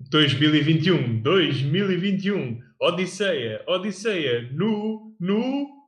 2021, 2021, Odisseia, Odisseia, no, no,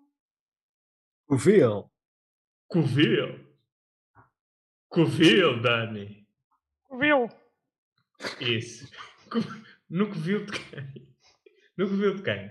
Covil. Covil. Covil, Dani. Viu? Isso. No Covil de quem? No Covil de quem?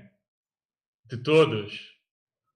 De todos.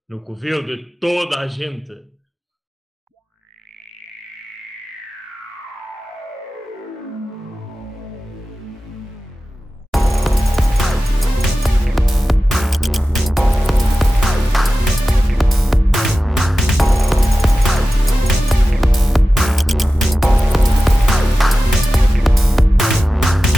No Covil de toda a gente.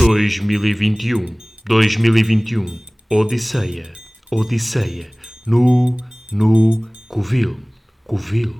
2021, 2021, Odisseia, Odisseia, no, no, Covil, Covil.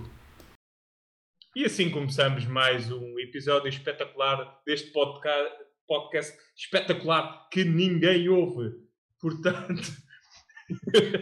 E assim começamos mais um episódio espetacular deste podcast, podcast espetacular que ninguém ouve. Portanto.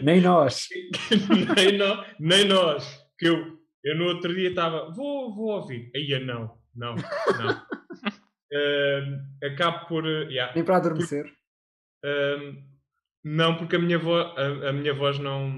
Nem nós. nem, no, nem nós. Que eu, eu no outro dia estava, vou, vou ouvir. Aí não, não, não. Ahm, acabo por. eh, yeah, Nem para adormecer. ahm, não, porque a minha, vo a, a minha voz não,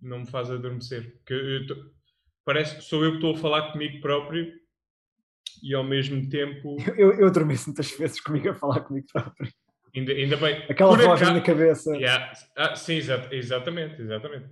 não me faz adormecer. Que tô- parece que sou eu que estou a falar comigo próprio e ao mesmo tempo. Eu, eu adormeço muitas vezes comigo a falar comigo próprio. Ainda, ainda bem. Aquela por voz na acaso- minha cabeça. Yeah. Ah, sim, exa- exatamente, exatamente.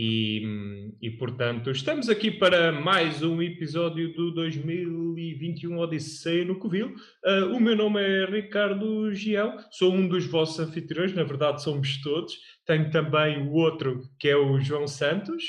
E, hum, e portanto, estamos aqui para mais um episódio do 2021 Odisseia no Covil. Ah, o meu nome é Ricardo Giel, sou um dos vossos anfitriões, na verdade somos todos. Tenho também o outro que é o João Santos.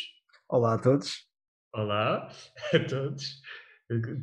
Olá a todos. Olá a todos.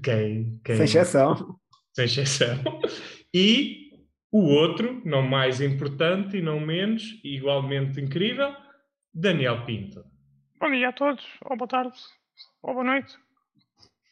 Quem? quem Sem exceção. sem exceção. E o outro, não mais importante e não menos, igualmente incrível, Daniel Pinto. Bom dia a todos, ou boa tarde, ou boa noite.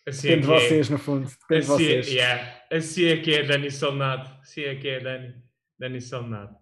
Assim Depende de é que é- vocês, no fundo. Depende de assim, é, vocês. yeah, assim é que é Dani Solnado. Assim é que é Dani, Dani Solnado.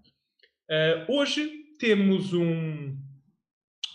Ah, hoje temos um,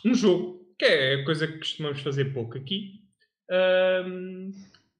um jogo, que é a coisa que costumamos fazer pouco aqui. Ahm,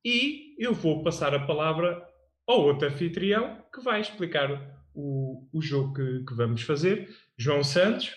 e eu vou passar a palavra ao outro anfitrião que vai explicar o, o jogo que, que vamos fazer. João Santos.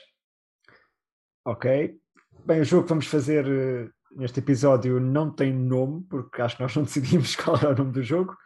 Ok. Bem, o jogo que vamos fazer eh, neste episódio não tem nome, porque acho que nós não decidimos qual é o nome do jogo,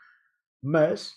mas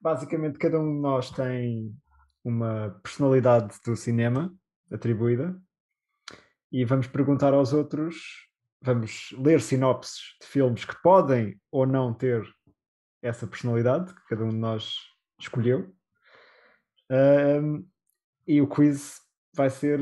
basicamente cada um de nós tem uma personalidade do cinema atribuída e vamos perguntar aos outros, vamos ler sinopses de filmes que podem ou não ter essa personalidade que cada um de nós escolheu. Ahm, e o quiz vai ser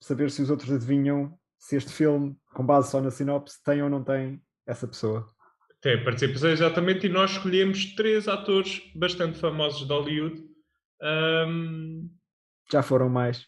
saber se os outros adivinham se este filme, com base só na sinopse, tem ou não tem essa pessoa. Tem participação exatamente, e nós escolhemos três atores bastante famosos de Hollywood. Ahm, Já foram mais.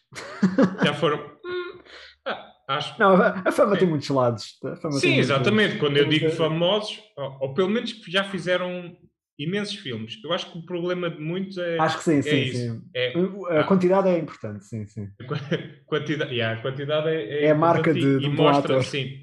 já foram. Hum, ah, acho Não, a fama É. tem muitos lados. Fama tem Sim, muitos exatamente. Quando eu digo famosos, ou, ou pelo menos que já fizeram imensos filmes. Eu acho que o problema de muitos é, Acho que sim, sim, isso. sim. é A Ah. quantidade é importante, sim, sim. a quantidade. yeah, a quantidade é, É a marca de- e, de e mostra, ator. sim.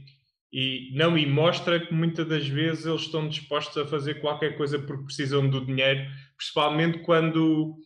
E não e mostra que muitas das vezes eles estão dispostos a fazer qualquer coisa porque precisam do dinheiro, principalmente quando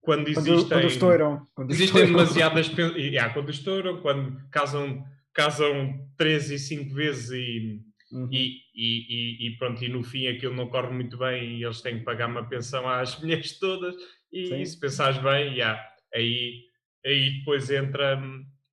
quando existem quando estouram. Quando Existem estouram. demasiadas. yeah, quando estouram, quando casam, casam três e cinco vezes e, Uhum. e, e, e- pronto, e no fim aquilo não corre muito bem e eles têm que pagar uma pensão às mulheres todas. E Sim. se pensares bem, yeah, aí, aí depois entra,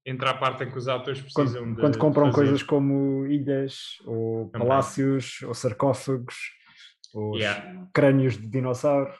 entra a parte em que os atores precisam Quando, de. quando compram fazer. coisas como ilhas, ou Também. palácios, ou sarcófagos, ou Yeah. crânios de dinossauro.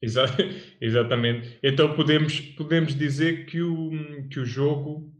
Exa- Exatamente. Então podemos, podemos dizer que o, que o jogo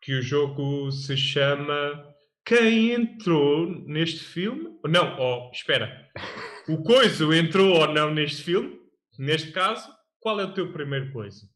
que o jogo se chama Quem entrou neste filme? Não, oh, espera. O coiso entrou ou não neste filme? Neste caso, qual é o teu primeiro coiso?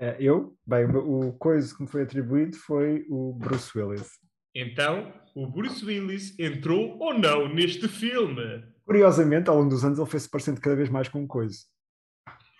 Eh, Eu, bem, o o coisa que me foi atribuído foi o Bruce Willis. Então, o Bruce Willis entrou ou não neste filme? Curiosamente, ao longo dos anos, ele foi-se parecendo cada vez mais com um coisa.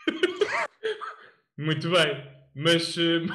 Muito bem, mas, eh,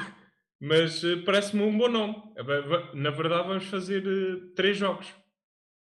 mas eh, parece-me um bom nome. Na verdade, vamos fazer eh, três jogos.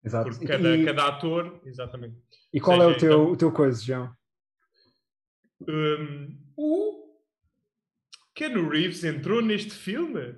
Exato. Porque E- cada, e, cada ator, exatamente. e qual é o seja, teu, então- o teu coisa, João? Um, o Keanu Reeves entrou neste filme?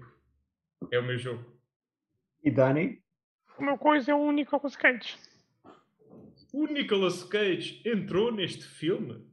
É o meu jogo. E Dani? O meu coisa é o Nicolas Cage. O Nicolas Cage entrou neste filme?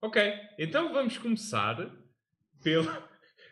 Ok, então vamos começar pelo.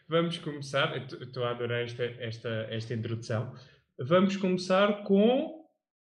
Vamos começar. Estou a adorar esta, esta, esta introdução. Vamos começar com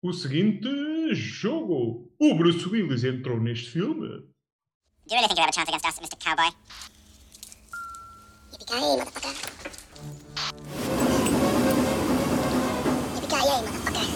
o seguinte jogo. O Bruce Willis entrou neste filme. Do you really think you have a chance against us, Mr. Cowboy? Yippee-ki-yay, motherfucker. Yippee-ki-yay, motherfucker.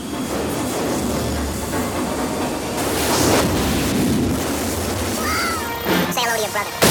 Say hello to your brother.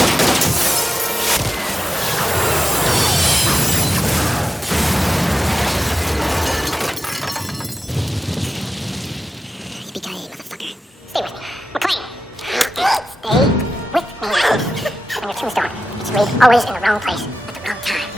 Tombstone, it's read always in the wrong place at the wrong time.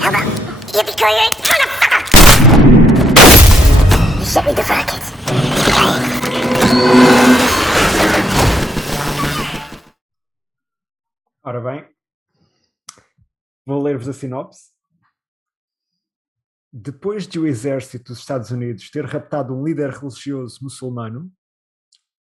How about yippee-ki-yay, motherfucker? Shit, read the fire, kids. Ora bem, vou ler-vos a sinopse. Depois de o exército dos Estados Unidos ter raptado um líder religioso muçulmano,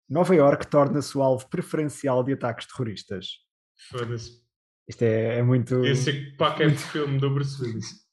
Nova York torna-se o alvo preferencial de ataques terroristas. Foda-se. Isto é, é muito. Esse é qualquer filme do Bruce Willis.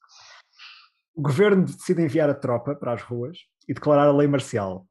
O governo decide enviar a tropa para as ruas e declarar a lei marcial.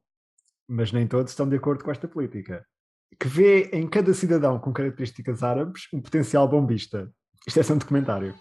Mas nem todos estão de acordo com esta política. Que vê em cada cidadão com características árabes um potencial bombista. Isto é só um documentário.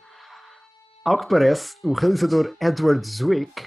Ao que parece, o realizador Edward Zwick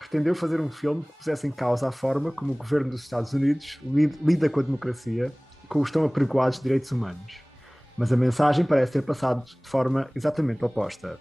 pretendeu fazer um filme que pusesse em causa a forma como o governo dos Estados Unidos lid- lida com a democracia e com os tão apregoados direitos humanos. Mas a mensagem parece ter passado de forma exatamente oposta.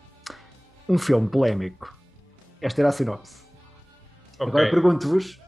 Um filme polémico. Esta era a sinopse. Agora Ok. pergunto-vos,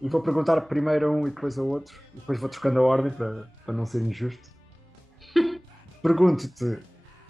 e vou perguntar primeiro a um e depois ao outro, e depois vou trocando a ordem para, para não ser injusto. Pergunto-te,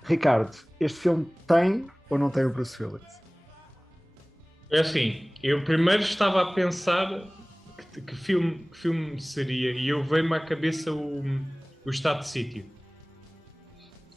Ricardo, este filme tem ou não tem o Bruce Willis? É assim, eu primeiro estava a pensar que, que filme, que filme seria e eu veio-me à cabeça o, o Estado de Sítio.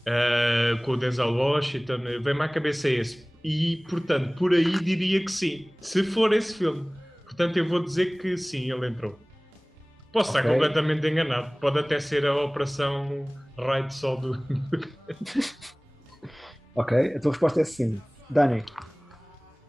Ah, com o Denzel Washington, veio-me à cabeça esse. E, portanto, por aí diria que sim, se for esse filme. Portanto, eu vou dizer que sim, ele entrou. Posso estar Ok. completamente enganado. Pode até ser a operação Right Sol do. Ok, a tua resposta é sim. Dani,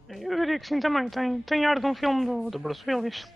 Eu diria que sim também. Tem, tem ar de um filme do, do Bruce Willis.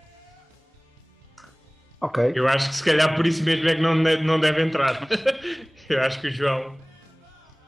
Ok. Eu acho que se calhar por isso mesmo é que não, não deve entrar. eu acho que o João.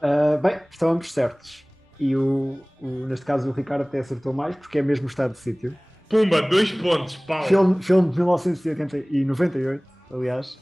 Ah, bem, estávamos certos. E o, o- neste caso o Ricardo até acertou mais, porque é mesmo o estado de sítio. Pumba, dois pontos, pau. Filme, filme de 1998, aliás,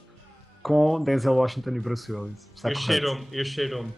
com Denzel Washington e Bruce Willis. Está Eu cheiro-me, eu cheiro-me.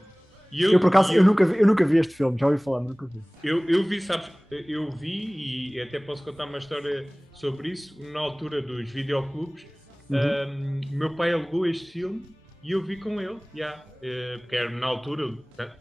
E Eu, por acaso, eu, eu, nunca vi, eu nunca vi este filme, já ouvi falar, mas nunca vi. eu, eu vi, sabes, eu vi e até posso contar uma história sobre isso. Na altura dos videoclubes, Uhum. o meu pai alugou este filme e eu vi com ele, já, eh, porque era na altura, ta-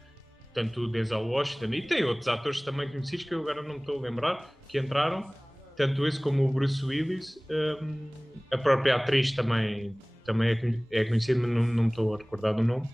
tanto o Denzel Washington e tem outros atores também conhecidos que eu agora não me estou a lembrar, que entraram, tanto esse como o Bruce Willis. hum, a própria atriz também, também é é conhecida, mas não, não me estou a recordar do nome.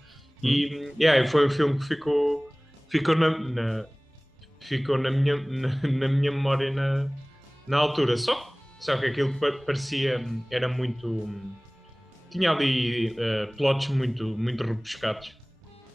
E yeah, foi um filme que ficou, ficou, na, na- ficou na, minha, na, na minha memória na, na altura. Só, só que aquilo pa- parecia, era muito. Tinha ali eh, plots muito, muito rebuscados.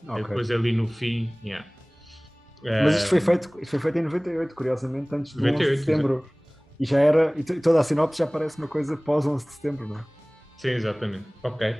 Ok. Depois ali no fim, yeah. Mas isto foi, Eh, feito, isto foi feito em 98, curiosamente, antes do 11 de 98, setembro. E já era, e, e toda a sinopse já parece uma coisa pós 11 de setembro, não é? Sim, exatamente. Ok.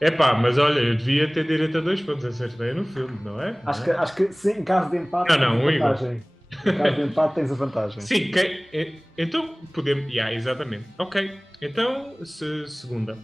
Epá, mas olha, eu devia ter direito a dois pontos, acertei no filme, não é? Acho Não que, é? acho que sim, em caso de empate Não, não, tens um igual. vantagem. Em caso de empate tens a vantagem. Sim, que- e- então podemos. Yeah, exatamente. Ok. Então, se- segunda.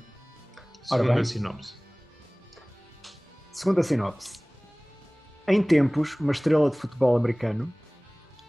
Segunda sinopse. Segunda sinopse. Em tempos, uma estrela de futebol americano,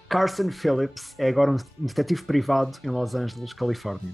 Carson Phillips é agora um detetive privado em Los Angeles, Califórnia.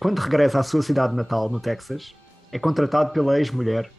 Quando regressa à sua cidade natal, no Texas, é contratado pela ex-mulher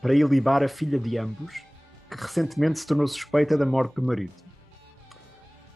para ir libar a filha de ambos, que recentemente se tornou suspeita da morte do marido.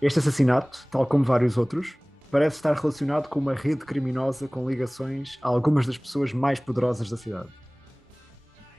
Este assassinato, tal como vários outros, parece estar relacionado com uma rede criminosa com ligações a algumas das pessoas mais poderosas da cidade.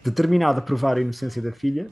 Determinado a provar a inocência da filha,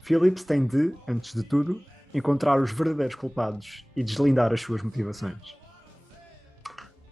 Phillips tem de, antes de tudo, encontrar os verdadeiros culpados e deslindar as suas motivações.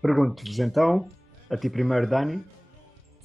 Pergunto-vos então, a ti primeiro, Dani,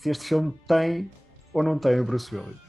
se este filme tem ou não tem o Bruce Willis.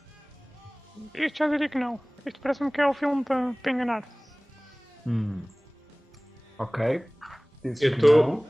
Isto já diria que não. Isto parece-me que é o filme para, para enganar. Hum. Ok. Dizes Eu tô-.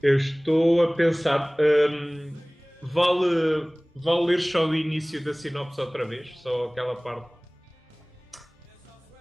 Eu estou a pensar. hum, vale, vale ler só o início da sinopse outra vez? Só aquela parte.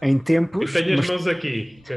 Em Eu tempos. tenho as mas- mãos aqui.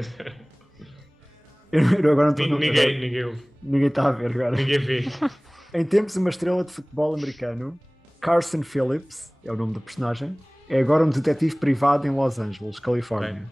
Eu agora não não- ninguém, ninguém, ninguém está a ver agora. ninguém vê. Em tempos, uma estrela de futebol americano, Carson Phillips, é o nome do personagem, é agora um detetive privado em Los Angeles, Califórnia.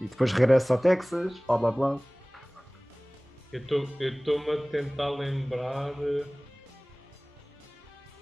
E depois regressa ao Texas, blá blá blá. Eu estou- eu estou-me a tentar lembrar. eh,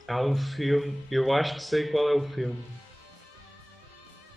Há um filme, eu acho que sei qual é o filme.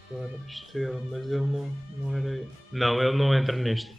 Agora, estrela, mas ele não, não era. Não, ele não entra neste.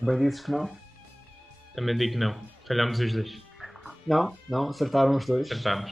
Bem dizes que não? Também digo que não. Falhámos os dois. Não, não, acertaram os dois. Acertámos.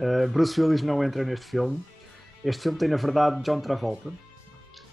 Uh, Bruce Willis não entra neste filme. Este filme tem, na verdade, John Travolta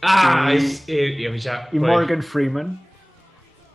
Ah, E- esse- eu, eu já. e pois, Morgan Freeman.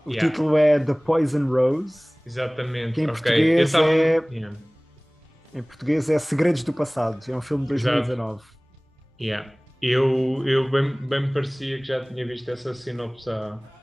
O Yeah. título é The Poison Rose. Exatamente. que em português tava- é- Yeah. Em português é Segredos do Passado. É um filme de Exato. 2019. Yeah. Eu, eu bem, bem me parecia que já tinha visto essa sinopse há há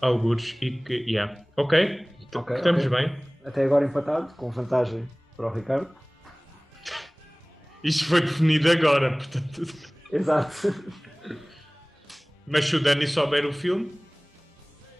algures e que. Yeah. Ok. T- Ok, Estamos ok. bem. Até agora empatado, com vantagem para o Ricardo. Isto foi definido agora, portanto. Exato. Mas se o Dani souber o filme,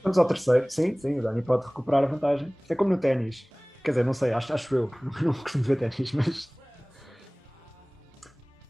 Vamos ao terceiro. Sim, sim, o Dani pode recuperar a vantagem. Isto é como no ténis. Quer dizer, não sei, acho, acho eu. Não costumo ver ténis, mas.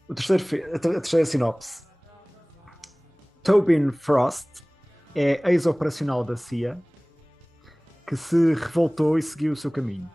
O terceiro, a terceira sinopse. Tobin Frost é ex-operacional da CIA que se revoltou e seguiu o seu caminho.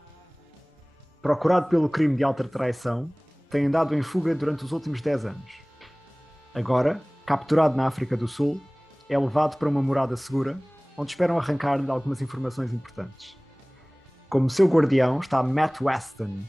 Procurado pelo crime de alta traição, tem andado em fuga durante os últimos 10 anos. Agora, capturado na África do Sul, é levado para uma morada segura, onde esperam arrancar-lhe algumas informações importantes. Como seu guardião está Matt Weston,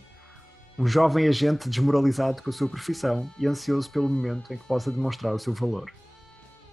um jovem agente desmoralizado com a sua profissão e ansioso pelo momento em que possa demonstrar o seu valor.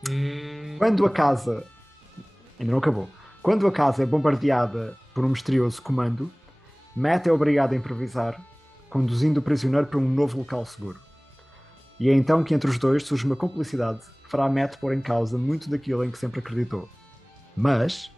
Hum, Quando a casa. Ainda não acabou. Quando a casa é bombardeada por um misterioso comando, Matt é obrigado a improvisar, conduzindo o prisioneiro para um novo local seguro. E é então que entre os dois surge uma cumplicidade que fará Matt pôr em causa muito daquilo em que sempre acreditou. Mas,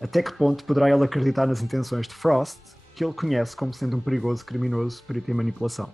até que ponto poderá ele acreditar nas intenções de Frost, que ele conhece como sendo um perigoso criminoso perito em manipulação?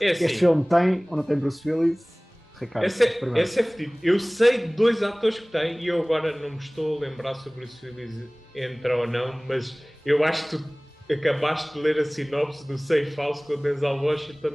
é assim. Este filme tem ou não tem Bruce Willis? Ricardo, Esse é, esse é fedido. Eu sei de dois atores que tem e eu agora não me estou a lembrar se o Bruce Willis entra ou não, mas eu acho que tu acabaste de ler a sinopse do Safe House com o Denzel Washington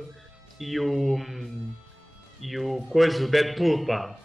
e o. e o coisa, o Deadpool, pá.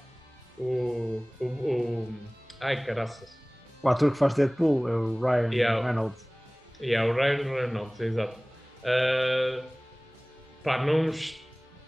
O. o, o ai caraças. O ator que faz Deadpool é o Ryan Yeah. Reynolds. É o Ryan Reynolds, exato. Ah, pá, não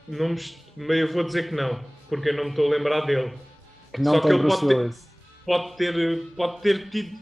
não me eu vou dizer que não, porque eu não me estou a lembrar dele. Que não Só que ele pode ter- pode ter, pode ter tido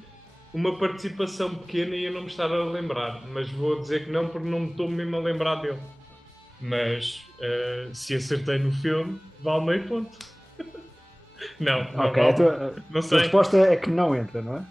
uma participação pequena e eu não me estar a lembrar, mas vou dizer que não porque não me estou mesmo a lembrar dele. Mas eh, se acertei no filme, vale meio ponto. não, não Ok, vale. a tua, a não tua sei. resposta é que não entra, não é?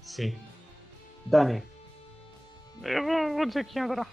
Sim. Dani, Eu vou, vou dizer que entra.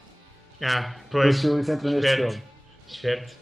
Ah, pois. Bruce Willis entra neste filme. Esperto.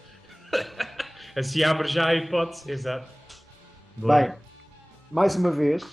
assim abre já a hipótese, exato. Boa. Bem, mais uma vez,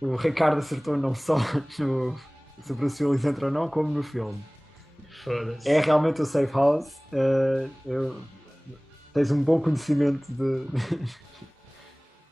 o Ricardo acertou não só no se o Willis entra ou não, como no filme. Foda-se. É realmente o Safe House. eh, eu- tens um bom conhecimento de,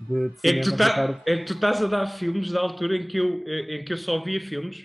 de, de É que, tu cinema, tá- é que tu estás a dar filmes da altura em que eu, eh, em que eu só via filmes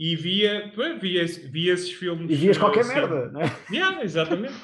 e via, via, via esses filmes. E vias qualquer eh, merda, não é? Yeah, exatamente.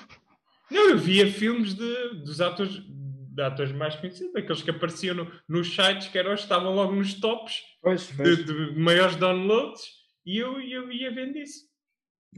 Não, eu via filmes de, dos atores, de atores mais conhecidos, aqueles que apareciam no- nos sites que eram, estavam logo nos tops Pois, de, pois. de maiores downloads e eu, eu ia vendo isso.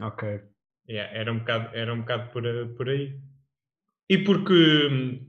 Ok. Yeah, era um bocado, era um bocado por, a- por aí. E porque,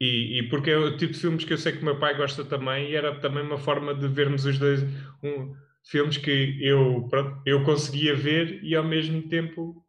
e, e porque é o tipo de filmes que eu sei que o meu pai gosta também, e era também uma forma de vermos os dois um, filmes que eu, pronto, eu conseguia ver e ao mesmo tempo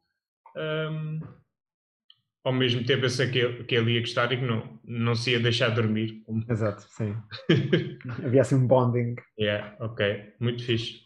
Ahm, ao mesmo tempo, eu sei que ele, que ele ia gostar e que não, não se ia deixar dormir. Exato, sim. Havia assim um bonding. yeah, ok, muito fixe.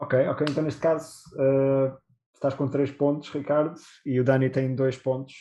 Ok, ok. Então neste caso eh, estás com 3 pontos, Ricardo, e o Dani tem 2 pontos.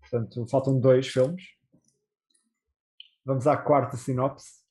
Portanto, faltam dois filmes. Vamos à quarta sinopse.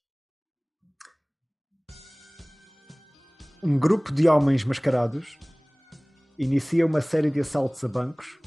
Um grupo de homens mascarados inicia uma série de assaltos a bancos,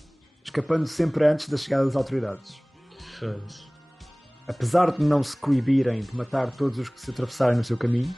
escapando sempre antes da chegada das autoridades. Apesar de não se coibirem de matar todos os que se atravessarem no seu caminho,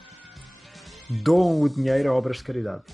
doam o dinheiro a obras de caridade.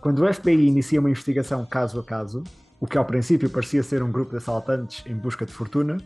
Quando o FBI inicia uma investigação caso a caso, o que ao princípio parecia ser um grupo de assaltantes em busca de fortuna,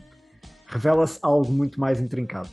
revela-se algo muito mais intrincado.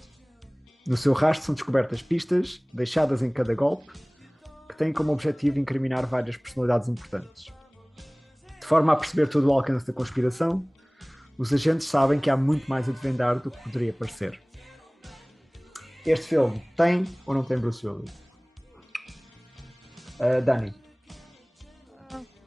No seu rastro são descobertas pistas, deixadas em cada golpe, que têm como objetivo incriminar várias personalidades importantes. De forma a perceber todo o alcance da conspiração, os agentes sabem que há muito mais a desvendar do que poderia parecer. Este filme tem ou não tem Bruce Willis? Ah, Dani.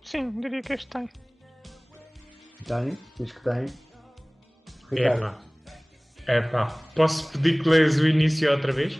Sim, diria que este tem. Dani, diz que tem. Ricardo. Epá. Epá. Posso pedir que leias o início outra vez?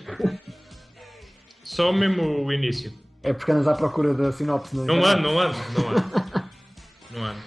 Só mesmo o início. É porque andas à procura da sinopse no Não internet. ando, não ando, não ando. Não ando.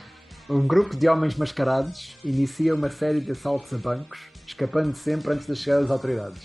Um grupo de homens mascarados inicia uma série de assaltos a bancos, escapando sempre antes da chegada das autoridades.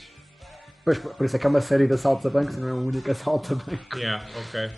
Pois, por isso é que é uma série de assaltos a bancos e não é um único assalto a banco. Yeah, ok.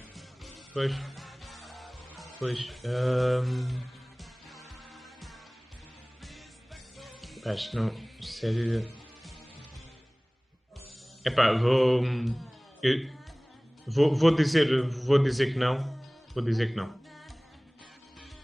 Pois. Pois. hum, Acho que não. Sério. Epá, vou. eu- vou, vou dizer. Vou dizer que não. Vou dizer que não.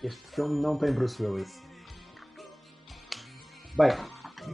Este filme não tem Bruce Willis. Bem,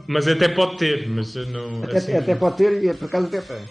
Mas até pode ter, mas não. até, assim, até pode ter e por acaso até tem.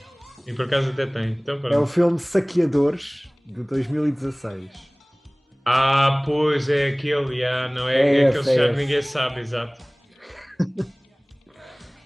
E por acaso até tem. Então, É o filme Saqueadores de 2016. Ah, pois é aquele, já, não é, É é, aquele é que esse. ninguém sabe, exato.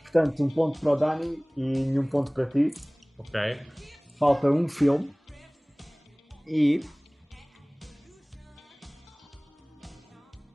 Portanto, um ponto para o Dani e nenhum ponto para ti. Ok. Falta um filme. E.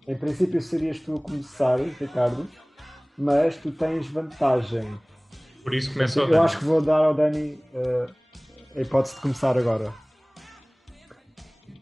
Em princípio serias tu a começar, Ricardo, mas tu tens vantagem. Por isso começa Eu acho que vou dar ao Dani eh, a hipótese de começar agora.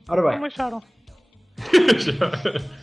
Ora bem, me acharam.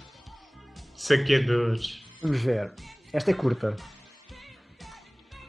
Saqueadores. vamos ver. Esta é curta.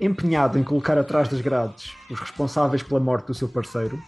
Empenhado em colocar atrás das grades os responsáveis pela morte do seu parceiro,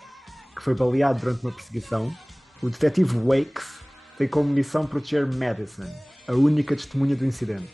que foi baleado durante uma perseguição, o detetive Wakes tem como missão proteger Madison, a única testemunha do incidente.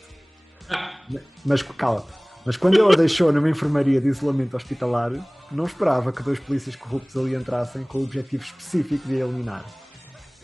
Mas cala Mas quando ele a deixou numa enfermaria de isolamento hospitalar, não esperava que dois polícias corruptos ali entrassem com o objetivo específico de a eliminar.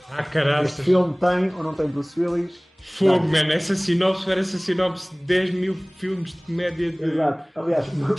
Ah, caralho. Este filme tem ou não tem Bruce Willis? Fogo, Não. mano. Essa sinopse parece a sinopse de 10 mil filmes de comédia de Exato. Aliás, mano.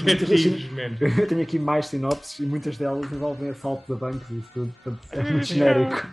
eu tenho aqui mais sinopses e muitas delas envolvem assaltos a bancos e tudo. Portanto, é muito Hum, genérico.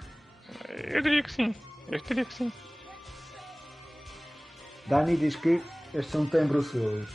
Eu diria que sim. Eu diria que sim. Dani diz que este não tem Bruce Willis.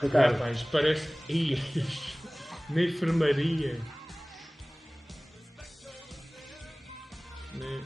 Ricardo, Rapaz, parece. Ih, Na enfermaria. Na-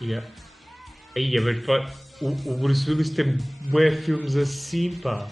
Yeah. Aí, a ver, o, o Bruce Willis tem bué filmes assim, pá.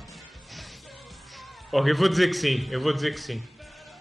Ok, eu vou dizer que sim, eu vou dizer que sim.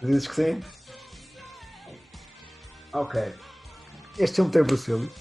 dizes que sim? Ok. Este filme tem Bruce Willis.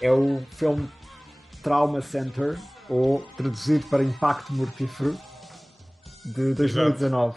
É o filme Trauma Center, ou traduzido para Impacto Mortífero, de 2019.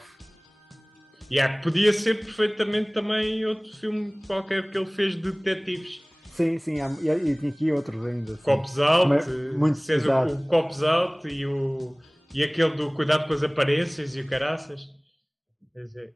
Yeah, podia ser perfeitamente também outro filme qualquer que ele fez de detetives. Sim, sim, há- e, e tinha aqui outros ainda. sim. Copos Out, Mas- muito o, o Copos Out e, o, e aquele do cuidado com as aparências e o caraças.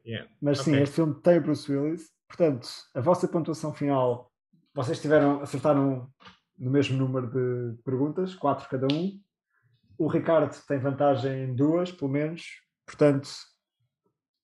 Yeah. Mas sim, Ok. este filme tem Bruce Willis. Portanto, a vossa pontuação final, vocês tiveram, acertaram no mesmo número de perguntas, quatro cada um. O Ricardo tem vantagem em duas, pelo menos. Portanto,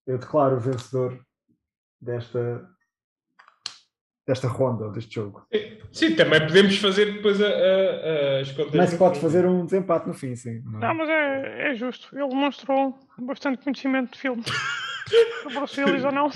eu declaro o vencedor desta, desta ronda, deste jogo. Sim, também podemos fazer depois a, a- as contas. Mas pode fim. fazer um desempate no fim, sim. não é? Não, mas é, é justo. Ele demonstrou bastante conhecimento de filme. Se Bruce Willis ou não.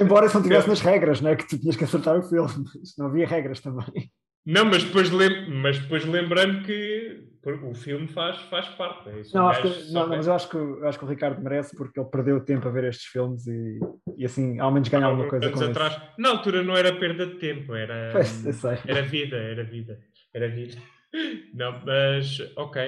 Embora isso não estivesse nas regras, não é? Que tu tinhas que acertar o filme. Não havia regras também. Não, mas depois, lem mas depois lembrando que o filme faz, faz parte. É não, acho que, não, mas eu acho, que, eu acho que o Ricardo merece porque ele perdeu tempo a ver estes filmes e, e assim, ao menos ganha alguma coisa com atrás, isso. Na altura não era perda de tempo, era, pois, era vida, era vida, era vida. Não, mas ok.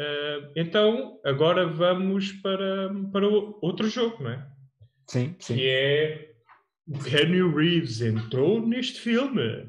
Uh, então, agora vamos para, para outro jogo, não é? Sim, sim. Que é o Kenny Reeves entrou neste filme.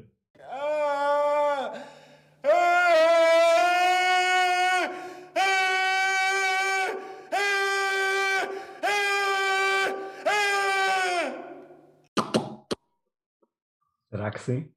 Será que sim?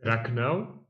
Será que não?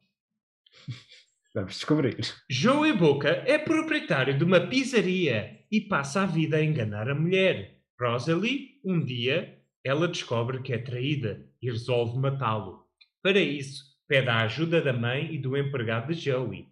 Vamos descobrir. Joey Boca é proprietário de uma pizzaria e passa a vida a enganar a mulher. Rosalie, um dia, ela descobre que é traída e resolve matá-lo. Para isso, pede a ajuda da mãe e do empregado de Joey.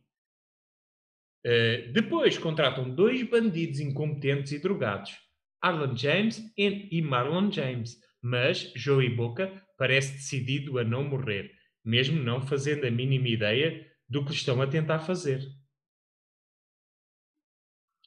Uh, depois contratam dois bandidos incompetentes e drogados, Arlen James e Marlon James, mas Joey Boca parece decidido a não morrer, mesmo não fazendo a mínima ideia do que estão a tentar fazer.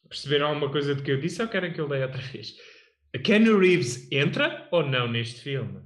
Perceberam alguma coisa do que eu disse ou querem que eu leia outra vez? A Keanu Reeves entra ou não neste filme?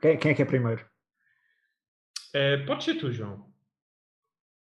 Quem, quem é que é primeiro? Uh, pode ser tu, João.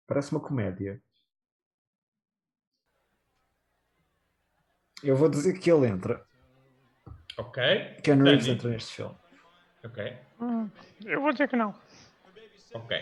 Parece uma comédia. Eu vou dizer que ele entra. Ok. Keanu Reeves entra neste filme. Ok. Hum, eu vou dizer que não. Ok.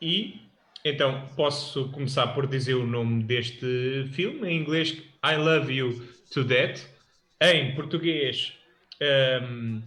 E então posso começar por dizer o nome deste filme em inglês I Love You to Death. Em português um,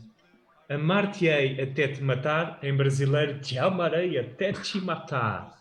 Amar-te-ei até te matar. Em brasileiro Te amarei até te matar.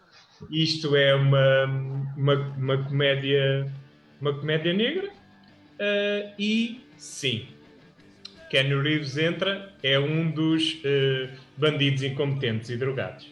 Isto é uma, uma, uma comédia uma comédia negra uh, e sim Kenny Reeves entra, é um dos uh, bandidos incompetentes e drogados.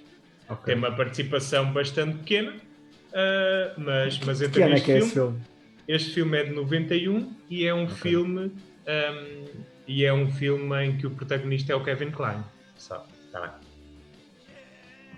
Okay. Tem uma participação bastante pequena, uh, mas, mas entra pequena neste é filme. Este filme é de 91 e é um okay. filme um, e é um filme em que o protagonista é o Kevin Klein. Só, tá bem.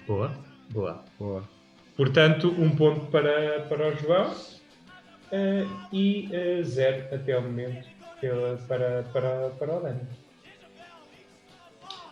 Boa, boa, boa. Portanto, um ponto para, para o João uh, e uh, zero até o momento para, para, para o Dani.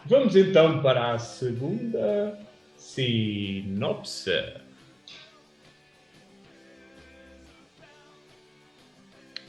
Vamos então para a segunda sinopse.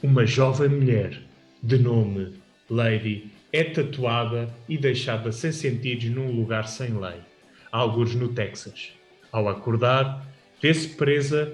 Uma jovem mulher de nome Lady é tatuada e deixada sem sentidos num lugar sem lei, alguns no Texas. Ao acordar, vê-se presa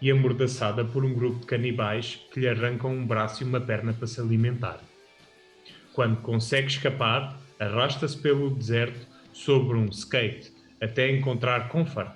e amordaçada por um grupo de canibais que lhe arrancam um braço e uma perna para se alimentar. Quando consegue escapar, arrasta-se pelo deserto sobre um skate até encontrar Comfort,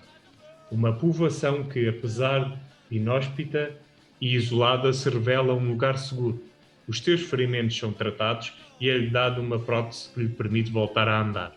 uma povoação que, apesar de inóspita e isolada, se revela um lugar seguro. Os seus ferimentos são tratados e é-lhe dado uma prótese que lhe permite voltar a andar.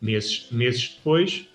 Meses, meses depois,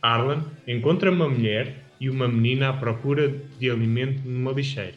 Arlen encontra uma mulher e uma menina à procura de alimento numa lixeira.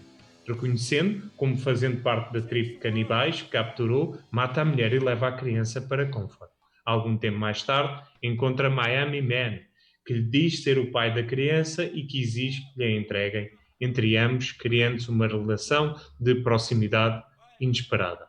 Reconhecendo como fazendo parte da tribo de canibais que capturou, mata a mulher e leva a criança para Comfort. Algum tempo mais tarde, encontra Miami Man, que lhe diz ser o pai da criança e que exige que lhe entreguem, entre ambos criando-se uma relação de proximidade inesperada.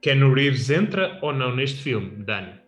Ken Reeves entra ou não neste filme, Dani?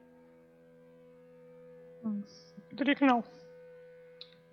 Diria que não.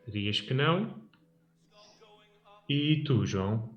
Dirias que não. E tu, João?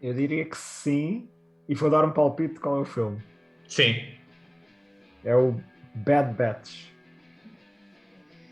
Eu diria que sim. E vou dar um palpite qual é o filme. Sim. É o Bad Batch.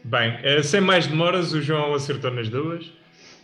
Bem, eh, sem mais demoras, o João acertou nas duas.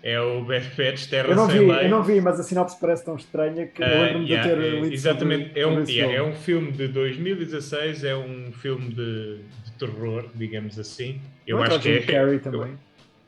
É o Bad Batch Terra eu não Sem vi, Lei. Eu não vi, mas a sinopse parece tão estranha que uh, eu lembro-me yeah, de ter é, lido Exatamente, é um, yeah, é um filme de 2016, é um filme de, de terror, digamos assim. Eu não acho que é, Carrey também.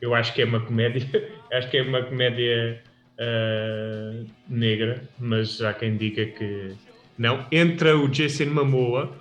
Eu, eu, acho que é uma comédia, acho que é uma comédia uh, negra, mas há quem diga que não. Entra o Jason Momoa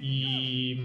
e,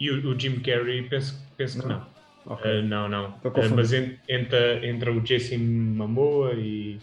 e o, o Jim Carrey, penso, penso que não. Okay. Uh, não, não. Uh, mas entra, entra o Jason Momoa e,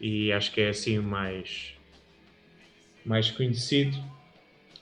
e acho que é assim o mais, mais conhecido.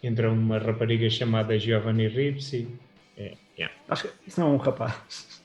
Entra uma rapariga chamada Giovanni Ripsi. É, yeah. Acho que isso não é um rapaz,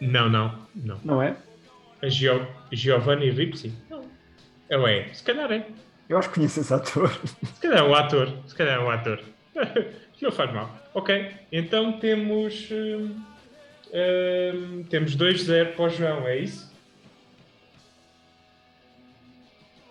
Não, não, não. não é? A Gio, Giovanni Ripsi? Não. É, é, se calhar é. Eu acho que conheço esse ator. Se calhar é um ator. Se calhar é um ator. Não faz mal. Ok, então temos. hum, hum, temos 2-0 para o João, é isso?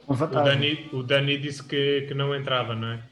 O. Dani, o Dani disse que, que não entrava, não é?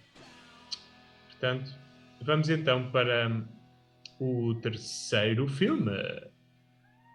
Portanto, vamos então para hum, o terceiro filme.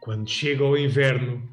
Quando chega o inverno,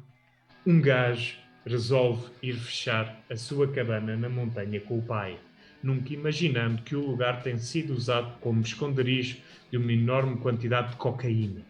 um gajo resolve ir fechar a sua cabana na montanha com o pai, nunca imaginando que o lugar tem sido usado como esconderijo de uma enorme quantidade de cocaína.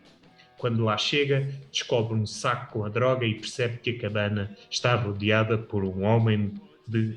Quando lá chega, descobre um saco com a droga e percebe que a cabana está rodeada por um homem de,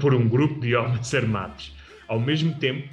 por um grupo de homens armados. Ao mesmo tempo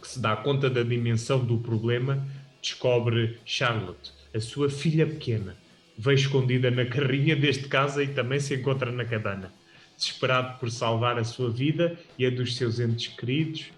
que se dá conta da dimensão do problema, descobre Charlotte, a sua filha pequena, veio escondida na carrinha deste casa e também se encontra na cabana. Desesperado por salvar a sua vida e a dos seus entes queridos,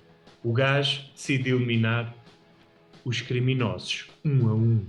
o gajo decide eliminar os criminosos, um a um.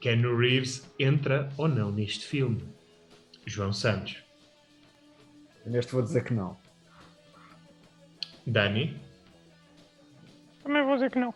Keanu Reeves entra ou não neste filme? João Santos. Neste vou dizer que não. Dani. Também vou dizer que não.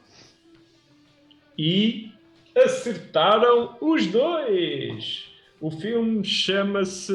E acertaram os dois! O filme chama-se.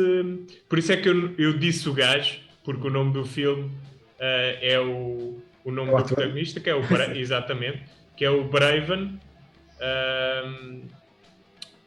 Por isso é que eu, eu disse o gajo, porque o nome do filme eh, é o, o nome o do protagonista, que é o. Exatamente, que é o Braven. Ahm,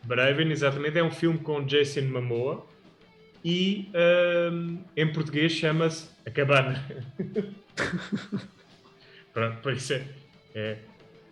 Braven, exatamente, é um filme com Jason Momoa e ahm, em português chama-se A Cabana. Pronto, por isso é. é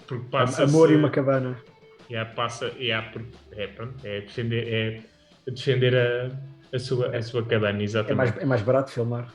porque passa Amor e uma cabana. Yeah, passa, yeah, é, pronto, é defender, é defender a, a, sua, a sua cabana, É exatamente. mais, é mais barato filmar.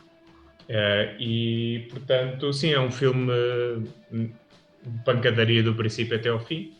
Eh, e, portanto, sim, é um filme eh, de pancadaria do princípio até ao fim.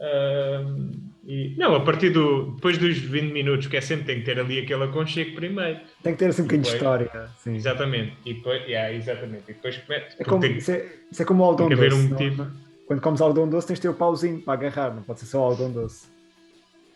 Ahm, e, não, a partir do. Depois dos 20 minutos, que é sempre tem que ter ali aquele aconchego primeiro. Tem que ter assim um bocadinho de história. Sim. Exatamente. E depois, yeah, exatamente. E depois começa. É como, tem isso, é, isso é como o algodão doce. um não- não- Quando comes algodão doce, tens de ter o pauzinho para agarrar, não pode ser só algodão doce.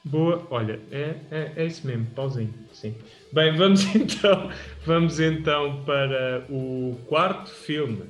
Boa, olha, é, é, é isso mesmo, pauzinho, sim. Bem, vamos então, vamos então para o quarto filme.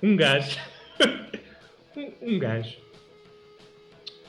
Um gajo, um, um gajo,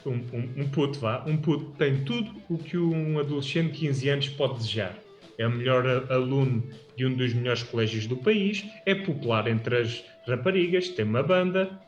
um, um, um puto, vá, um puto tem tudo o que um adolescente de 15 anos pode desejar. É o melhor aluno de um dos melhores colégios do país, é popular entre as raparigas, tem uma banda,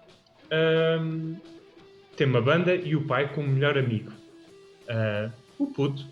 ahm, tem uma banda e o pai como melhor amigo. Ah, o puto,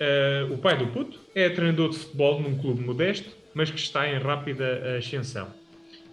ah, o pai do puto, é treinador de futebol num clube modesto, mas que está em rápida ascensão.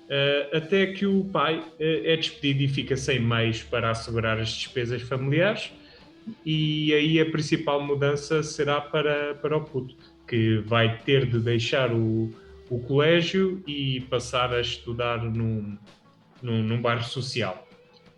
Ah, até que o pai é despedido e fica sem meios para assegurar as despesas familiares, e aí a principal mudança será para, para o puto, que vai ter de deixar o, o colégio e passar a estudar num, num, num bairro social.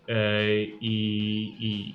Uh, e,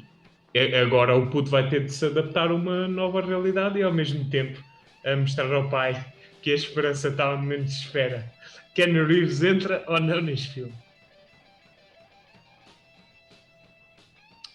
e a- agora o puto vai ter de se adaptar a uma nova realidade e ao mesmo tempo a mostrar ao pai que a esperança está onde menos espera. Ken Reeves entra ou não neste filme?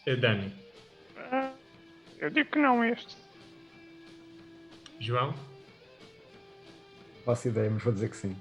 Uh, Dani, Ah, eu digo que não este. João? Faço ideia, mas vou dizer que sim.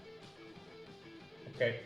Ok.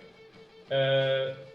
Uh,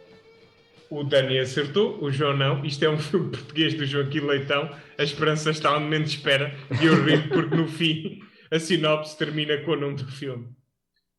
o Dani acertou, o João não. Isto é um filme português do Joaquim Leitão. A esperança está onde menos espera. E eu rio porque no fim a sinopse termina com o nome do filme.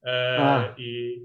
Uh, Ah. E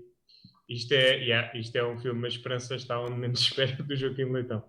isto é, yeah, isto é um filme A Esperança está onde menos espera do Joaquim Leitão.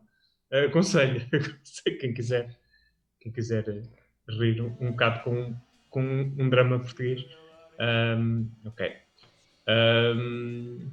Uh, aconselho, quem quiser, quem quiser rir um, um bocado com, com um drama português. Um, ok. Um,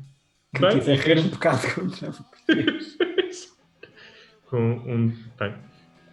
Quem bem, quiser rir um bocado com com um. Bem.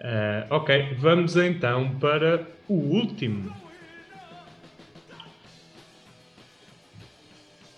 Ah, ok, vamos então para o último.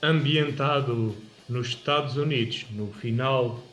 Ambientado nos Estados Unidos no final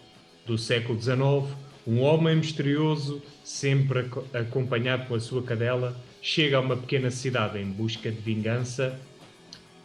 do século XIX, Um homem misterioso, sempre aco- acompanhado pela sua cadela, chega a uma pequena cidade em busca de vingança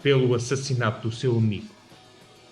pelo assassinato do seu amigo.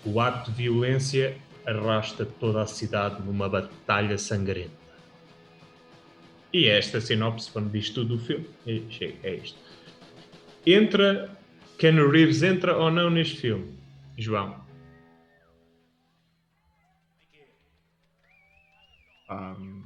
O ato de violência arrasta toda a cidade numa batalha sangrenta. E esta sinopse, quando diz tudo o filme, é, é isto. Entra, Ken Reeves entra ou não neste filme? João. Ahm,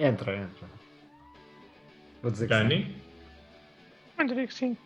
entra, entra. Vou dizer que sim. Dani? Eu diria que sim.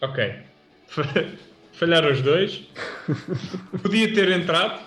Ok. Falharam os dois. Podia ter entrado.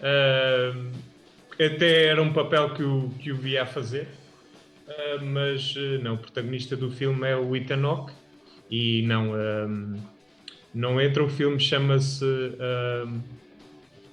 ahm, até era um papel que o, que o via a fazer. Ah, mas eh, não, o protagonista do filme é o Ethan Hawke e não, não entra. O filme chama-se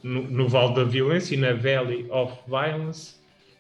no, no Vale da Violência e na Valley of Violence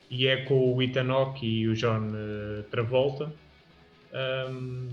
e é com o Ethan Hawke e o John Travolta. Ahm,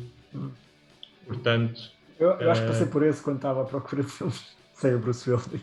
portanto, Eu, eu acho que Eh, passei por esse quando estava à procura de filmes sem o Bruce Willis.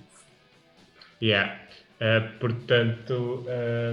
Yeah. Uh, portanto,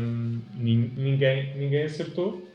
um, nin- ninguém, ninguém acertou.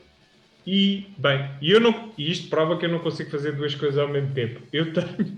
E, bem, e eu não, e isto prova que eu não consigo fazer duas coisas ao mesmo tempo. Eu tenho.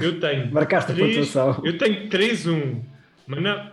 Eu tenho. Marcaste a três- pontuação. Eu tenho 3-1. Mas não.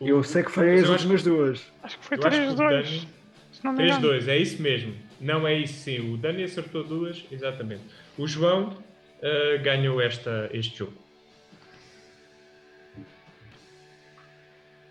Eu sei que Mas as últimas duas. Acho que foi Eu acho que o 3-2. Dani- Se não me engano. 3-2, é isso mesmo. Não é isso sim. O Dani acertou duas, exatamente. O João uh, ganhou esta, este jogo.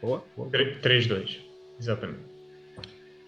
Boa, boa. 3-2, exatamente.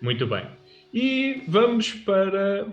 Muito bem. E vamos para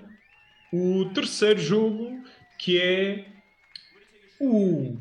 o terceiro jogo, que é o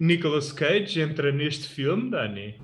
Nicolas Cage entra neste filme, Dani.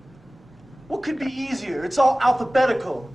What could be easier? It's all alphabetical.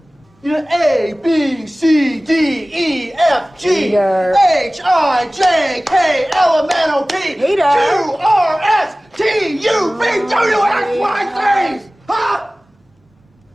You know, A, B, C, D, E, F, G, Peter. H, I, J, K, L, M, N, O, P, Peter. Q, R, S, T, U, V, W, X, Y, Z. Huh?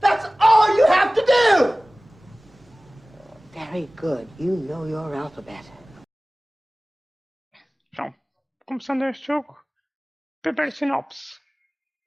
That's all you have to do. Very good. You know your alphabet. Então, começando este jogo, primeira sinopse.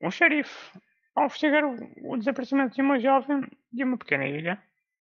Um xerife, ao investigar o, o desaparecimento de uma jovem de uma pequena ilha,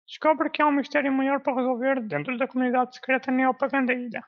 descobre que há um mistério maior para resolver dentro da comunidade secreta neopagã da ilha.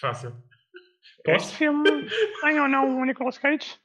Fácil. Este Posso? filme tem ou não o Nicolas Cage?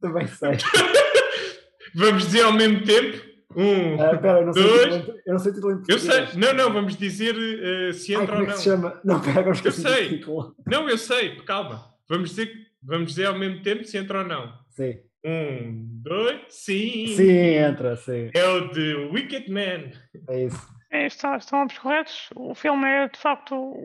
Também sei. Vamos dizer ao mesmo tempo? Um. Ah, Espera, eu não sei Dois. em- eu não sei o título em eu sei. português. Não, não, vamos dizer uh, se Ai, entra como ou é não. se chama? Não, espera, agora esqueci do sei. Não, eu sei, calma. Vamos dizer, vamos dizer ao mesmo tempo se entra ou não. Sim. Um, dois, sim. Sim, entra, sim. É o de Wicked Man. É isso. É, está, estão ambos corretos. O filme é de facto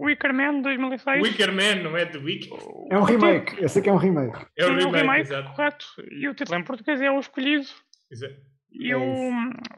Wicker Man de 2006. Wicker Man, não é de Wicked. É um remake. Eu sei que é um remake. É o Sim, remake, exato. correto. E o título em português é O Escolhido. Exato. E É o,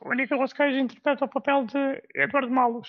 o Nicolas Cage interpreta o papel de Eduardo Malos.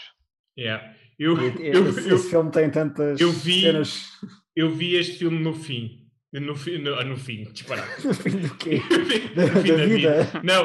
Yeah. Eu, E- e- eu, esse, eu, esse filme tem tantas eu vi- cenas. eu vi este filme no fim. No, fi- no, ah, no fim, disparado. No fim do quê? Eu Da- no fim da da vida. Não,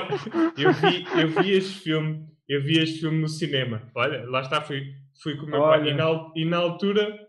eu vi, eu vi este filme, eu vi este filme no cinema. Olha, lá está, fui, fui com o meu pai. Olha. E na, e na altura,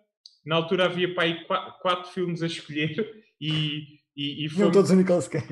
na altura havia para aí quatro, quatro filmes a escolher e, e, e Não todos o Nicolas Cage.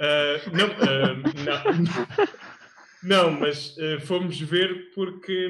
Ah, não, ah, não, não, mas ah, fomos ver porque,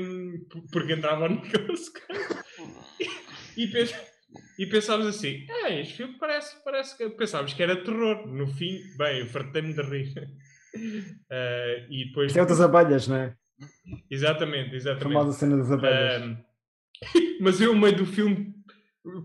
porque entrava o Nicolas Cage e, pens- e pensávamos assim: ah, este filme parece, parece que pensávamos que era terror. No fim, bem, fartei-me de rir. Ah, e depois, Isto é o das abelhas, não é? exatamente, A exatamente. famosa cena das abelhas. Ahm, mas eu, no meio do filme,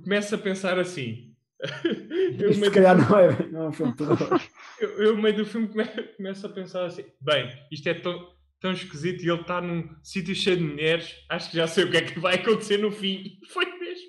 começo a pensar assim. Eu, Isto se do calhar não é, não é um filme. Eu, eu, no meio do filme, come- começo a pensar assim: bem, isto é tão, tão esquisito e ele está num sítio cheio de mulheres, acho que já sei o que é que vai acontecer no fim. E Foi mesmo.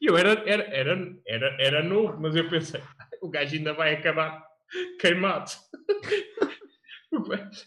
E eu era, era, era, era, era novo, mas eu pensei: o gajo ainda vai acabar queimado.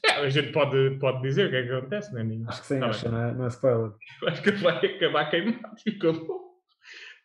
É, a gente pode, pode dizer o que é que acontece, não é, Ninho? Acho que sim, Tá acho que não é, não é spoiler. Acho que vai acabar queimado e acabou.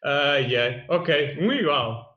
Ai, ai. Ok, um igual.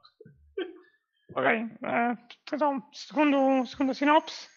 Ok. eh, então, segundo, segundo a sinopse,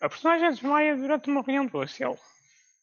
a personagem desmaia durante uma reunião do liceu.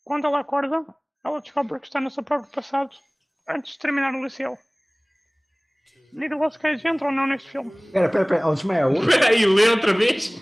Quando ela acorda, ela descobre que está no seu próprio passado antes de terminar o liceu. Nicolas Cage entra ou não neste filme? Espera, espera, espera. Ela desmaia a outra? Espera aí, lê outra vez.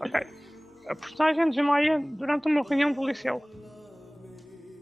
Ok. A personagem desmaia durante uma reunião do liceu.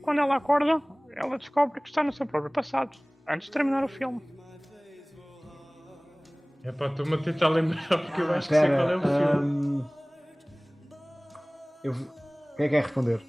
Quando ela acorda, ela descobre que está no seu próprio passado, antes de terminar o filme. É pá, estou-me a tentar lembrar porque eu acho que sei qual é o filme. hum, eu vou- Quem é que quer responder?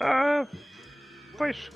Ah, pois.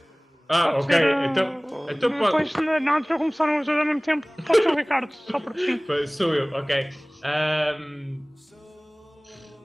Ah, pode ok. Então, então pode. Depois, na, na altura, começaram os dois ao mesmo tempo. Pode ser o Ricardo, só porque sim. Sou eu, ok. Ahm,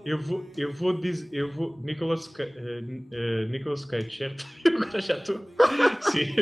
eu vou, eu vou dizer, eu vou, Nicolas, eh, eh, Nicolas Cage, certo? Eu agora já estou. Sim,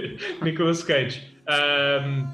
Nicolas Cage. Ahm,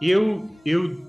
eu, eu,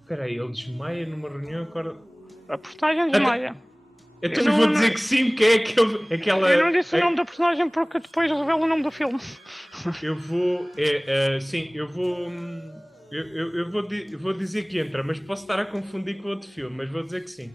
espera aí, ele desmaia numa reunião agora. A personagem desmaia. Então Eu eu vou não- dizer não- que sim, que é aquele, aquela. Eu não disse o é- nome da personagem porque depois revelo o nome do filme. Eu vou. É, é, sim, eu vou. hum, Eu, eu, eu vou, di- eu vou dizer que entra, mas posso estar a confundir com outro filme, mas vou dizer que sim.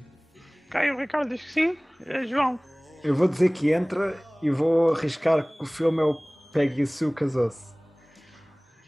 Ok, o Ricardo diz que sim. Eh, João, Eu vou dizer que entra e vou arriscar que o filme é o Peggy Sue Casou-se.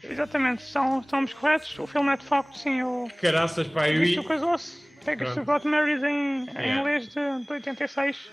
exatamente, são, estamos corretos. O filme é de facto sim o Caraças, pá, eu casou-se. Pega-se Pronto. Got Married em, em Yeah. inglês de, de 86.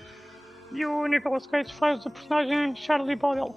E o Nicolas Cage faz o personagem Charlie Baudet.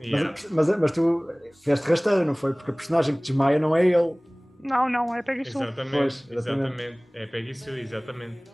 Yeah. Mas, mas, mas tu fizeste rasteira, não foi? Porque a personagem que desmaia não é ele. Não, não, é Peggy Sue. Exatamente, Pois, exatamente, exatamente. É Peggy Sue, exatamente.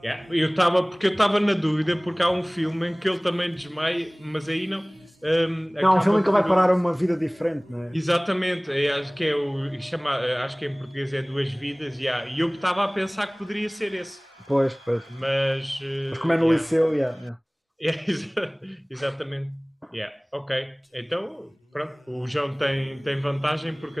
Yeah. Eu estava, porque eu estava na dúvida, porque há um filme em que ele também desmaia, mas aí não. Hum, Não, é um filme que ele vai por- parar uma vida diferente, não é? Exatamente, é, acho que é o. Chama, acho que em português é Duas Vidas, yeah. e eu estava a pensar que poderia ser esse, Pois, pois. mas. eh, Mas como é no yeah. liceu, yeah, yeah. É, exa- exatamente. Yeah. Ok. Então, pronto. O João tem, tem vantagem porque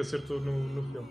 acertou no, no filme.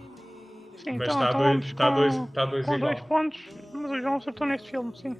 Sim, Mas então, está então dois, vamos está com, dois, está dois com igual. dois pontos, mas o João acertou neste filme, sim.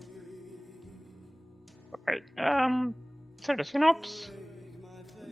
Ok. Um, terceira sinopse.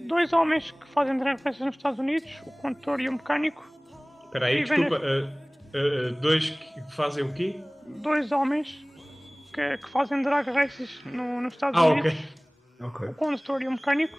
Dois homens que fazem drag races nos Estados Unidos, o condutor e o mecânico. Espera aí, desculpa. uh, uh, uh, dois que fazem o quê? Dois homens que, que fazem drag races no, nos Estados Ah, Unidos. ok. Ok. o condutor e o mecânico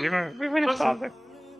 vivem, vivem na estrada,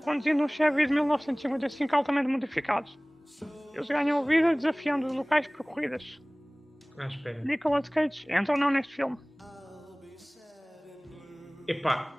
conduzindo um Chevy de 1955 altamente modificado. Eles ganham a vida desafiando os locais por corridas. Ah, espera. Nicolas Cage entra ou não neste filme? Epá,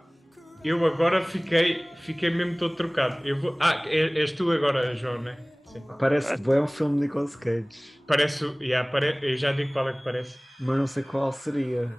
eu agora fiquei, fiquei mesmo todo trocado. Eu vou... Ah, é- és tu agora, João, né? Sim. Parece que é um filme de Nicolas Cage, Parece. Yeah, pare... Eu já digo qual é que parece. mas não sei qual seria.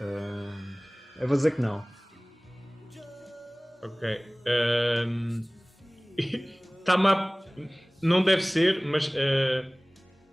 Ahm, eu vou dizer que não. Ok. Ahm, Tá-me a... Não deve ser, mas. ah,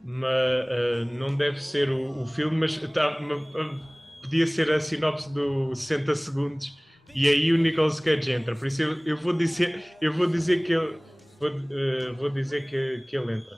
ma- ah, não deve ser o, o filme, mas tá- ma- ah, podia ser a sinopse do 60 segundos e aí o Nicolas Cage entra. Por isso eu, eu vou dizer, eu vou dizer que ele. Vou, ah, vou dizer que, que ele entra.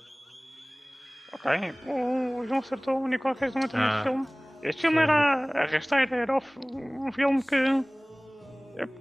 Ok, o João acertou, o Nicolas Cage não entra Ah. neste filme. Este filme era a rasteira, era um filme que,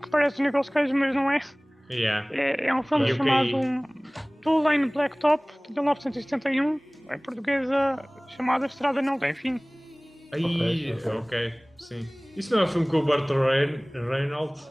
que parece o Nicolas Cage, mas não é. Yeah. É, é um filme eu chamado caí. um, Tulane Blacktop, de 1971, em portuguesa chamada Estrada Não Tem Fim. Aí, Ok, ok, ok. sim. Isso não é um filme com o Burt Reyn- Reynolds?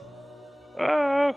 Ah,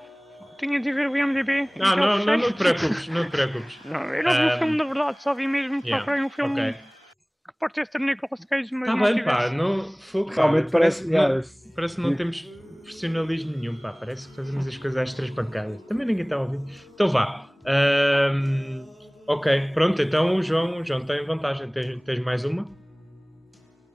tinha de ver o IMDB. Ah, não, não, não te preocupes, não te preocupes. Não, eu não vi o Ah, filme, na verdade, só vi mesmo, Yeah, procurei um filme ok. que pode ter sido Nicolas Cage, mas Tá não bem, pá, não, fogo, pá, Realmente parece. não, yeah, esse- parece que não temos profissionalismo nenhum, pá, parece que fazemos as coisas às três pancadas. Também ninguém está a ouvir. Então vá. Ahm, ok, pronto, então o João, o João tem vantagem. Tens, tens mais uma?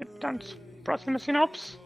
E, portanto, próxima sinopse.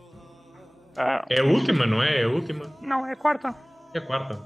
Ah, É a última, não é? É a última. Não, é a quarta. É a quarta.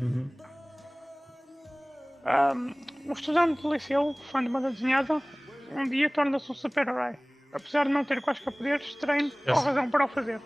Uhum. Um, um estudante de liceu, fã de banda desenhada, um dia torna-se um super-herói. Apesar de não ter quaisquer poderes, treino ou Esse- razão para o fazer.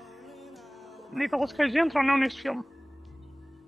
Nicolas Cage entra ou não neste filme?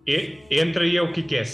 E, entra e é o que quer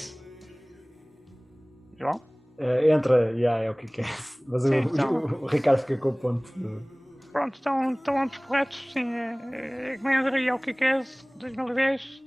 João? Eh, entra, yeah, é o que quer. Mas o, Sim, então. o- o Ricardo fica com o ponto. de- Pronto, estão, estão ambos corretos. Sim, é, é e é o que quer 2010.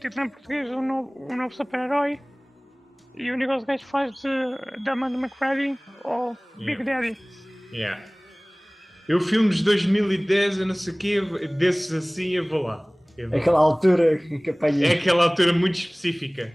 Título em português, o novo, o novo super-herói. E o Nicolas Cage faz de, de Amanda ou Big Daddy. Yeah. Eu filmes de 2010, eu não sei o quê, desses assim eu vou lá. Eu vou. Aquela altura que apanha. É aquela altura muito específica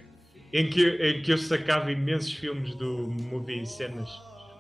em que, em que eu sacava imensos filmes do movie e cenas.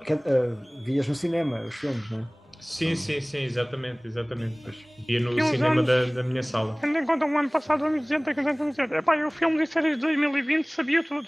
Que, eh, vias no cinema os filmes, não é? Sim, sim, sim, exatamente, exatamente. Via no cinema anos- da, da minha sala. Tendo em conta o ano passado, vamos dizer, que vamos dizer, epá, eu filmes e séries de 2020 sabia tudo.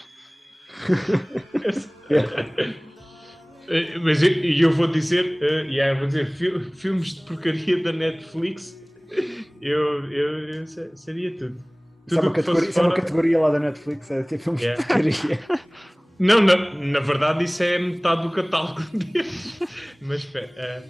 Eh, Mas eu, e eu vou dizer, eh, yeah, eu vou dizer, fi- filmes de porcaria da Netflix, eu, eu, eu sabia tudo. Isso é, uma categoria, isso é uma categoria lá da Netflix, é ter filmes Yeah. de porcaria. Não, na, na verdade isso é metade do catálogo deles. Mas espera. eh,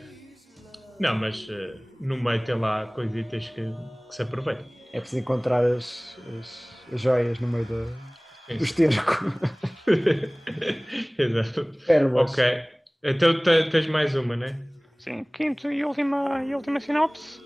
não, mas eh, no meio tem lá coisitas que, que se aproveitam. É preciso encontrar as, as- as joias no meio da, do esterco. Exato. Pérolas. Ok. Então te- tens mais uma, né? Sim, quinto e última, e última sinopse.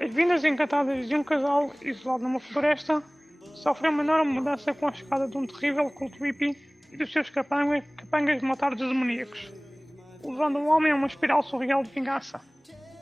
As vindas encantadas de um casal isolado numa floresta sofrem uma enorme mudança com a chegada de um terrível culto hippie e dos seus capangas, capangas de matar os demoníacos, levando o homem a uma espiral surreal de vingança.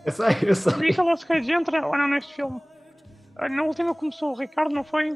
Eu sei, eu sei. Nicolas Cage entra ou não neste filme? Ah, Na última começou o Ricardo, não foi?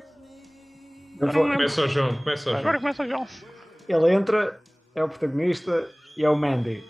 Eu vou- Começa o João, começa o Agora João. começa o João. Ele entra, é o protagonista e é o Mandy.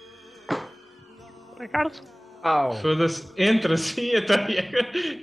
Ricardo? Au! Foda-se. Entra, sim, então,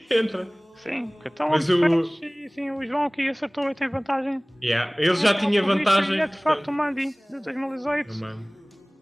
entra. Sim, que estão Mas o- e sim, o João aqui acertou e tem vantagem. Yeah. Ele já tinha vantagem. É de facto o Mandy, de 2018.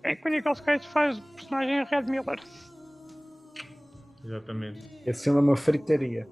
É que o Nicolas Cage faz o personagem Red Miller. Exatamente. Esse filme é uma fritaria.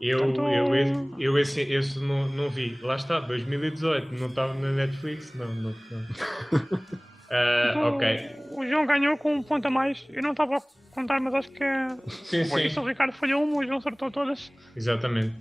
Eu, Portanto- eu, esse, eu esse, esse não, não vi. Lá está, 2018, não estava na Netflix? Não, não. não. Ah, O- ok. O João ganhou com um ponto a mais. Eu não estava a contar, mas acho que Sim, por isso o sim. Ricardo falhou uma, o João acertou todas. Exatamente.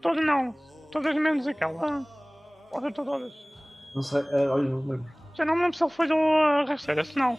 Todas não, todas menos aquela. Ou acertou todas. Não sei, eh, olha, não lembro. Já não me lembro se ele falhou a rasteira, se não.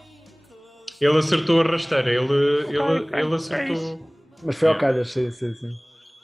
Ele acertou a rasteira. Ele, ele, ok, ele é acertou. isso. Mas foi ao Yeah. calhas, sim, sim, sim.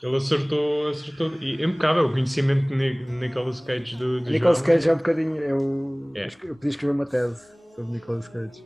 Ele acertou, acertou. E impecável o conhecimento de Ni- Nicolas Cage do, do Nicolas. Cage é um bocadinho. Eu, É. eu podia escrever uma tese sobre Nicolas Cage.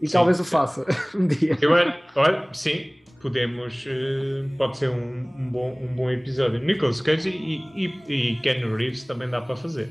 E Sim. talvez o faça um dia. Eu, olha, sim, podemos. eh, pode ser um, um bom, um bom episódio. Nicolas Cage e, e, e Ken Reeves também dá para fazer.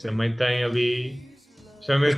Também tem ali.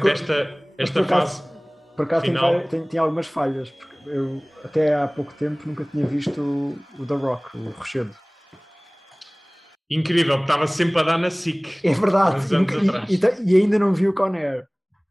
Co- esta, esta por acaso- fase. Por acaso tem, tem, tem algumas falhas, porque eu até há pouco tempo nunca tinha visto o, o The Rock, o Rochedo. Incrível, estava sempre a dar na SIC. É verdade, e, nunca- e, e e ainda não vi o Conair.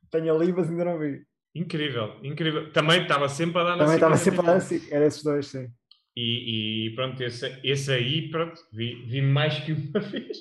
Tenho ali, mas ainda não vi. Incrível, incrível. Também estava sempre a dar na Também SIC. estava ao sempre a dar tempo. assim. Era esses dois, sim. E, e pronto, esse, esse aí, pronto, vi, vi mais que uma vez.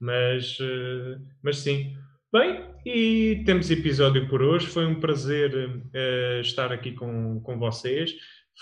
Mas, eh, mas sim. Bem, e temos episódio por hoje. Foi um prazer eh, estar aqui com, com vocês.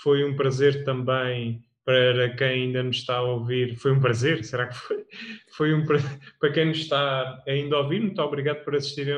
Foi um prazer também para quem ainda nos está a ouvir. Foi um prazer, será que foi? Foi um prazer para quem nos está ainda a ouvir. Muito obrigado por assistirem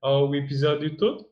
ao- episódio todo.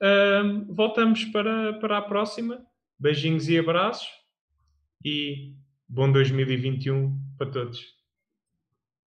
Ahm, voltamos para, para a próxima. Beijinhos e abraços e bom 2021 para todos.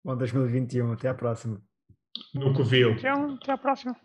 Bom 2021, até à próxima. No Covil. João, até à próxima.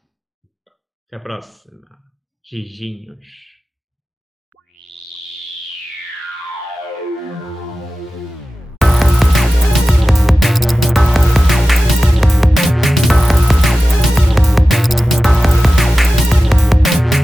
Até a próxima. Giginhos.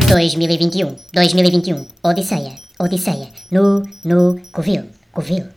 dois mil e vinte e um, dois mil e vinte e um, Odisseia, Odisseia, no, no, Covil, Covil.